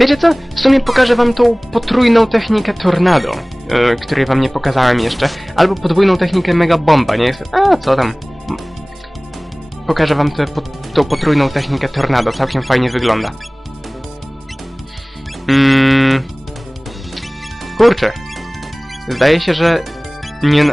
Wiecie co? W sumie pokażę wam tą potrójną technikę tornado, yy, której wam nie pokazałem jeszcze, albo podwójną technikę mega bomba, nie jest... A, co tam? Pokażę wam tę pot, tą potrójną technikę tornado, całkiem fajnie wygląda. Mm. Kurczę. Zdaje się, że nie...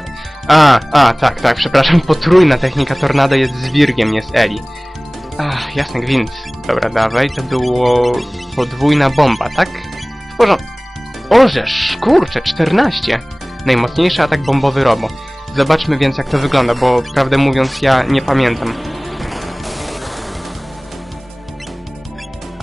A, a, tak, tak, przepraszam, potrójna technika tornado jest z Wirgiem, nie z Eli. Ach, jasny gwint. Dobra, dawaj, to było podwójna bomba, tak? W porządku. Ożeż, kurczę, 14. Najmocniejszy atak bombowy Robo. Zobaczmy więc jak to wygląda, bo prawdę mówiąc ja nie pamiętam.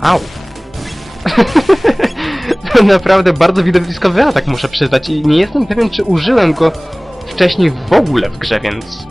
Au. to naprawdę bardzo widowiskowy atak, muszę przyznać i nie jestem pewien, czy użyłem go wcześniej w ogóle w grze, więc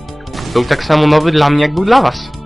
był tak samo nowy dla mnie, jak był dla was.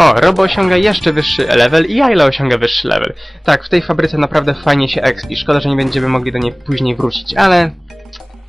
O, Robo osiąga jeszcze wyższy level i Ayla osiąga wyższy level. Tak, w tej fabryce naprawdę fajnie się expi. Szkoda, że nie będziemy mogli do niej później wrócić, ale...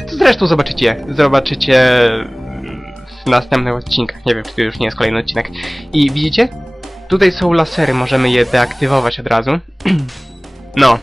Zresztą zobaczycie, zobaczycie w następnych odcinkach. Nie wiem, czy to już nie jest kolejny odcinek. I widzicie? Tutaj są lasery, możemy je deaktywować od razu. no,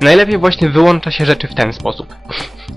najlepiej właśnie wyłącza się rzeczy w ten sposób.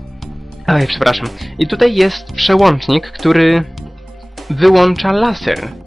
Oj, przepraszam. I tutaj jest przełącznik, który wyłącza laser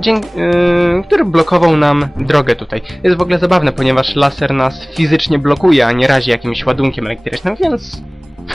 dzięki, yy, który blokował nam drogę tutaj. Jest w ogóle zabawne, ponieważ laser nas fizycznie blokuje, a nie razi jakimś ładunkiem elektrycznym, więc...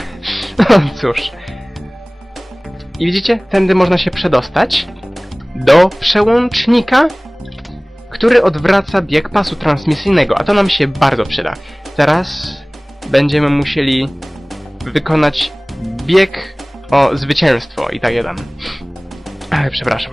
no cóż. I widzicie? Tędy można się przedostać do przełącznika, który odwraca bieg pasu transmisyjnego, a to nam się bardzo przyda. Teraz będziemy musieli wykonać bieg o zwycięstwo i tak jeden. Przepraszam.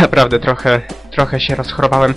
Naprawdę trochę, trochę się rozchorowałem.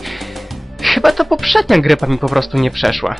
Chyba to poprzednia grypa mi po prostu nie przeszła.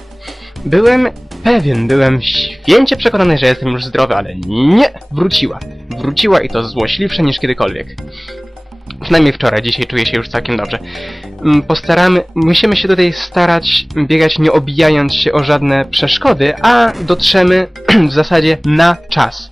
Byłem pewien, byłem święcie przekonany, że jestem już zdrowy, ale nie! Wróciła. Wróciła i to złośliwsze niż kiedykolwiek. Przynajmniej wczoraj, dzisiaj czuję się już całkiem dobrze. Mm, Postaramy, musimy się tutaj starać biegać nie obijając się o żadne przeszkody, a dotrzemy w zasadzie na czas.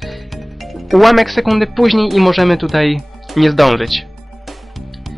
Ułamek sekundy później i możemy tutaj nie zdążyć.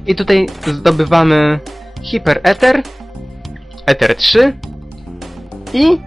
I tutaj zdobywamy Hyper Ether, Ether 3 i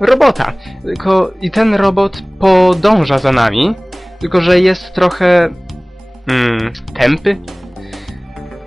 robota. Tylko i ten robot podąża za nami, tylko że jest trochę mm, tępy.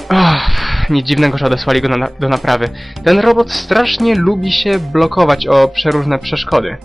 Och, nic dziwnego, że odesłali go na, do naprawy. Ten robot strasznie lubi się blokować o przeróżne przeszkody.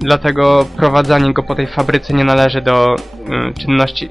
Dlatego prowadzenie go po tej fabryce nie należy do mm, czynności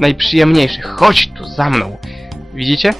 najprzyjemniejszych. Chodź tu za mną. Widzicie?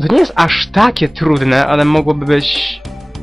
To nie jest aż takie trudne, ale mogłoby być...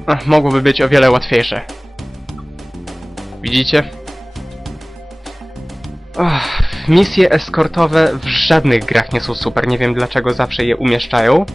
Ach, mogłoby być o wiele łatwiejsze. Widzicie? Ach, misje eskortowe w żadnych grach nie są super. Nie wiem dlaczego zawsze je umieszczają.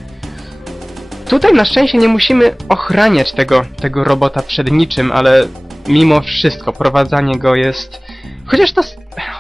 Tutaj na szczęście nie musimy ochraniać tego, tego robota przed niczym, ale mimo wszystko prowadzenie go jest... Chociaż to...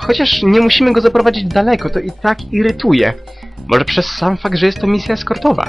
Chociaż nie musimy go zaprowadzić daleko, to i tak irytuje. Może przez sam fakt, że jest to misja eskortowa.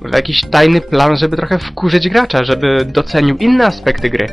Może jakiś tajny plan, żeby trochę wkurzyć gracza, żeby docenił inne aspekty gry.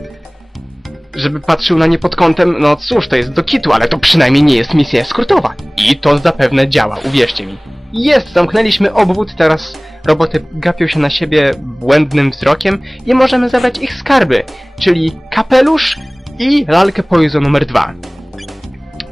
Żeby patrzył na nie pod kątem, no cóż, to jest do kitu, ale to przynajmniej nie jest misja eskortowa. I to zapewne działa, uwierzcie mi. Jest, zamknęliśmy obwód, teraz roboty gapią się na siebie błędnym wzrokiem i możemy zabrać ich skarby, czyli kapelusz i lalkę Poison numer 2.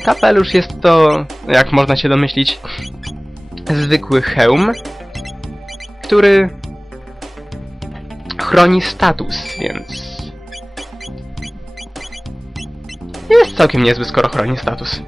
Kapelusz jest to, jak można się domyślić, zwykły hełm, który chroni status, więc jest całkiem niezły, skoro chroni status.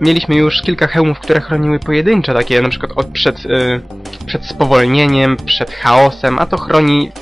Mieliśmy, już kilka hełmów, które chroniły pojedyncze, takie na przykład od, przed, y, przed spowolnieniem, przed chaosem, a to chroni,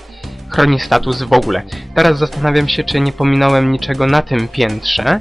chroni status w ogóle. Teraz zastanawiam się, czy nie pominąłem niczego na tym piętrze,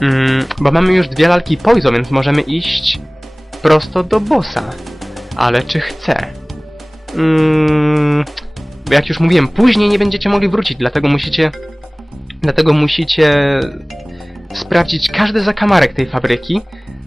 mm, bo mamy już dwie lalki Poison, więc możemy iść prosto do bossa. Ale czy chcę? Mm, bo jak już mówiłem, później nie będziecie mogli wrócić, dlatego musicie... Dlatego musicie sprawdzić każdy zakamarek tej fabryki,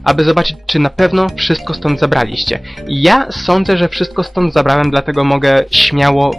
aby zobaczyć, czy na pewno wszystko stąd zabraliście. Ja sądzę, że wszystko stąd zabrałem, dlatego mogę śmiało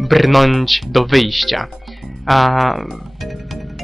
brnąć do wyjścia. A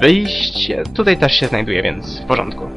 wyjście tutaj też się znajduje, więc w porządku.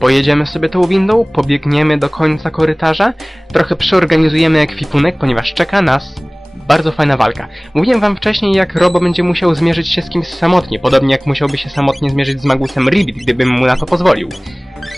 Pojedziemy sobie tą windą, pobiegniemy do końca korytarza, trochę przeorganizujemy ekwipunek, ponieważ czeka nas bardzo fajna walka. Mówiłem wam wcześniej, jak Robo będzie musiał zmierzyć się z kimś samotnie, podobnie jak musiałby się samotnie zmierzyć z Magusem Ribbit, gdybym mu na to pozwolił.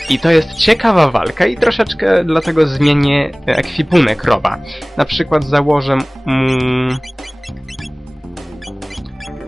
I to jest ciekawa walka i troszeczkę dlatego zmienię ekwipunek Roba. Na przykład założę mu...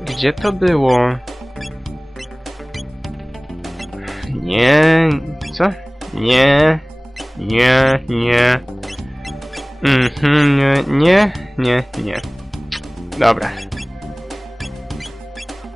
Gdzie to było? Nie... Co? Nie... Nie... Nie... Mhm, nie... Nie... Nie... Nie... Dobra.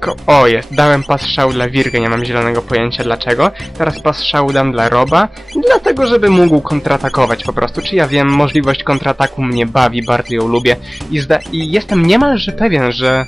Ko o, jest. Dałem pas szału dla Wirga, nie mam zielonego pojęcia dlaczego. Teraz pas szału dam dla Roba, dlatego żeby mógł kontratakować po prostu. Czy ja wiem, możliwość kontrataku mnie bawi, bardzo ją lubię. I, zda I jestem niemalże pewien, że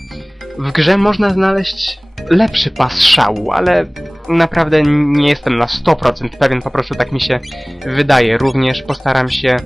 w grze można znaleźć lepszy pas szału, ale naprawdę nie jestem na 100% pewien, po prostu tak mi się wydaje. Również postaram się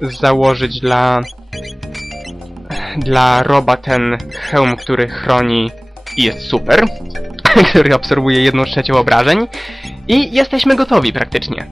założyć dla dla Roba ten hełm, który chroni i jest super, który absorbuje jedną trzecią obrażeń i jesteśmy gotowi praktycznie.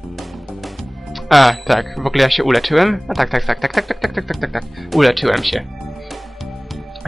A, tak, w ogóle ja się uleczyłem? A tak, tak, tak, tak, tak, tak, tak, tak, tak, tak, tak, uleczyłem się.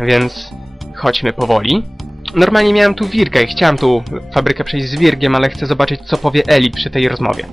Więc chodźmy powoli. Normalnie miałem tu Wirga i chciałem tu fabrykę przejść z Wirgiem, ale chcę zobaczyć, co powie Eli przy tej rozmowie.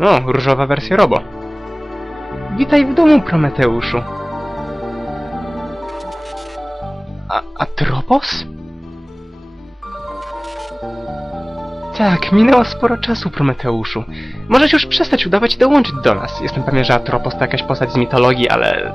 O, różowa wersja Robo. Witaj w domu, Prometeuszu. Atropos? Tak, minęło sporo czasu, Prometeuszu. Możesz już przestać udawać i dołączyć do nas. Jestem pewien, że Atropos to jakaś postać z mitologii, ale...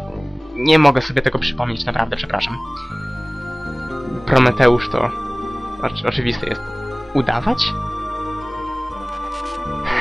Nie mogę sobie tego przypomnieć, naprawdę, przepraszam. Prometeusz to... Oczy oczywiste jest. Udawać?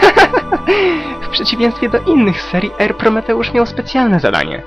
w przeciwieństwie do innych serii, R Prometeusz miał specjalne zadanie.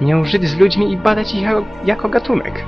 Miał żyć z ludźmi i badać ich jako, jako gatunek.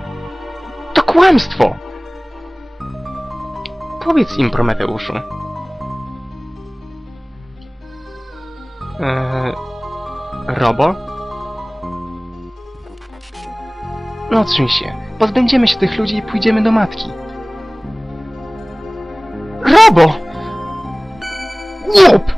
Kłamstwo! Powiedz im, Prometeuszu. Eee, Robo? No odsuń się. Pozbędziemy się tych ludzi i pójdziemy do matki. Robo! Łup!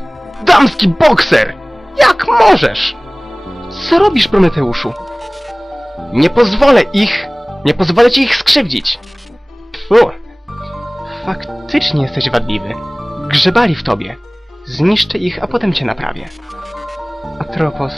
Damski bokser! Jak możesz? Co robisz, Prometeuszu? Nie pozwolę ich... Nie pozwolę ci ich skrzywdzić! Fu! Faktycznie jesteś wadliwy. Grzebali w tobie. Zniszczę ich, a potem cię naprawię. Atropos,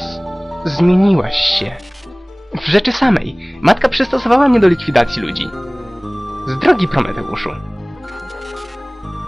zmieniłaś się. W rzeczy samej. Matka przystosowała mnie do likwidacji ludzi. Z drogi Prometeuszu.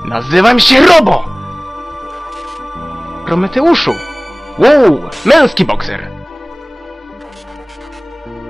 Nazywam się Robo! Prometeuszu! Wow! Męski bokser!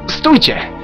Stójcie!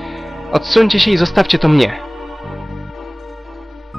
Odsuńcie się i zostawcie to mnie.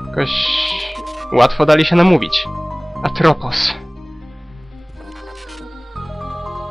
Jakoś... łatwo dali się namówić. Atropos.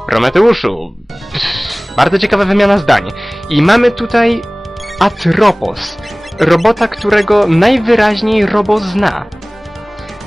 Prometeuszu! Pff, bardzo ciekawa wymiana zdań. I mamy tutaj Atropos. Robota, którego najwyraźniej Robo zna.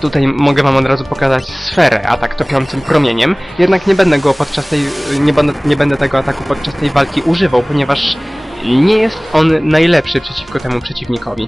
Tutaj mogę wam od razu pokazać sferę, atak topiącym promieniem, jednak nie będę go podczas tej... nie nie będę tego ataku podczas tej walki używał, ponieważ nie jest on najlepszy przeciwko temu przeciwnikowi.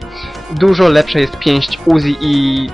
Dużo lepsze jest pięść Uzi i...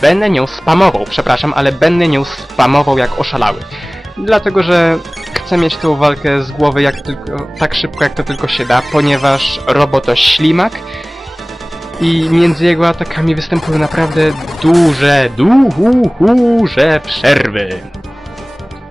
Będę nią spamował, przepraszam, ale będę nią spamował jak oszalały. Dlatego, że chcę mieć tą walkę z głowy jak tylko, tak szybko jak to tylko się da, ponieważ robot to ślimak, i między jego atakami występują naprawdę duże, duże przerwy.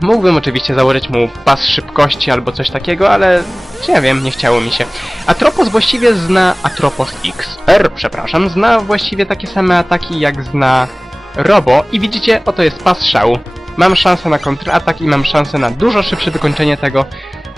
Mógłbym oczywiście założyć mu pas szybkości albo coś takiego, ale nie wiem, nie chciało mi się. Atropos właściwie zna Atropos XR, przepraszam, zna właściwie takie same ataki jak zna Robo i widzicie, oto jest pas szału. Mam szansę na kontratak i mam szansę na dużo szybsze wykończenie tego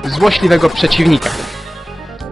złośliwego przeciwnika.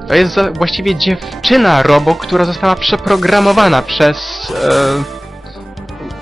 To jest właściwie dziewczyna Robo, która została przeprogramowana przez... E,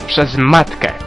przez matkę.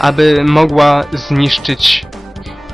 Aby mogła zniszczyć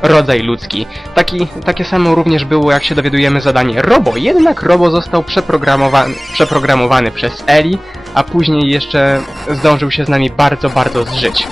rodzaj ludzki. Taki, takie samo również było, jak się dowiadujemy, zadanie Robo. Jednak Robo został przeprogramowany, przeprogramowany przez Eli, a później jeszcze zdążył się z nami bardzo, bardzo zżyć.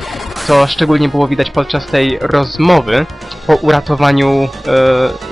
Co szczególnie było widać podczas tej rozmowy po uratowaniu e,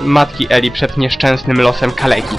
matki Eli przed nieszczęsnym losem Kaleki.